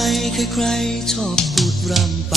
ใครๆชอบพูดรำไป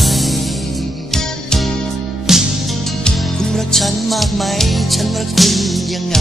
คุณรักฉันมากไหม ฉันรักคุณยังไง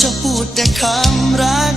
ชอบพูดแต่คำรัก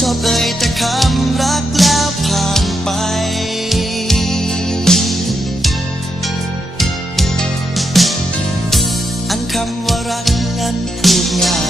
ชอบเอ่ยแต่คำรักแล้วผ่านไปอันคำว่ารักนั้นพูดง่าย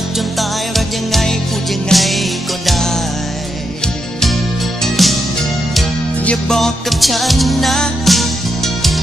รักจนตายรักยังไงพูดยังไงก็ได้ อย่าบอกกับฉันนะ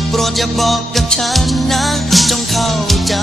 โปรดอย่าบอกกับฉันนะ จงเข้าใจ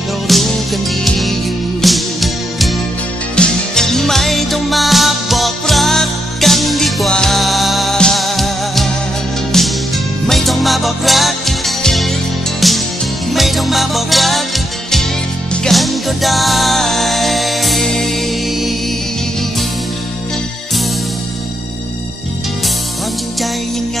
ยังไง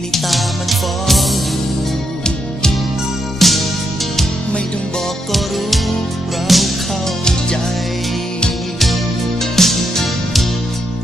ในตามันฟ้องอยู่ไม่ต้องบอกก็รู้เราเข้าใจ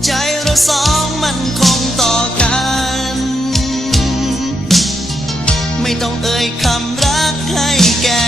ใจเราสองมันคงต่อกัน ไม่ต้องเอ่ยคำรักให้แก่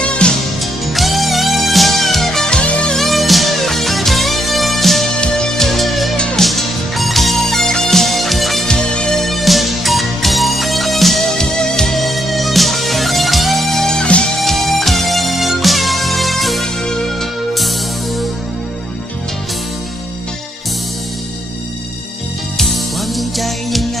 ใจยังไง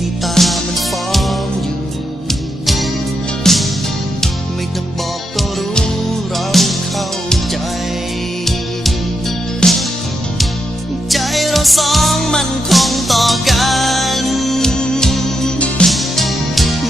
นี่ตามันฟ้องอยู่ ไม่ต้องบอกก็รู้เราเข้าใจ ใจเราสองมันคงต่อกัน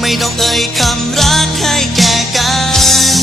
ไม่ต้องเอ่ยคำรักให้แก่กัน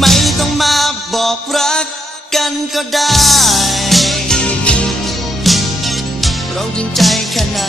ไม่ต้องมาบอกรักกันก็ได้ จริงใจแค่ไหน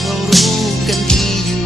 เรารู้กันดีอยู่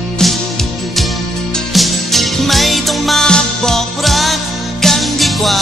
ไม่ต้องมาบอกรักกันดีกว่า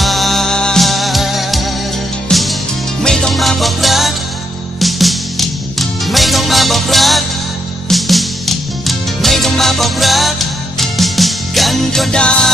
ไม่ต้องมาบอกรัก ไม่ต้องมาบอกรัก ไม่ต้องมาบอกรัก กันก็ได้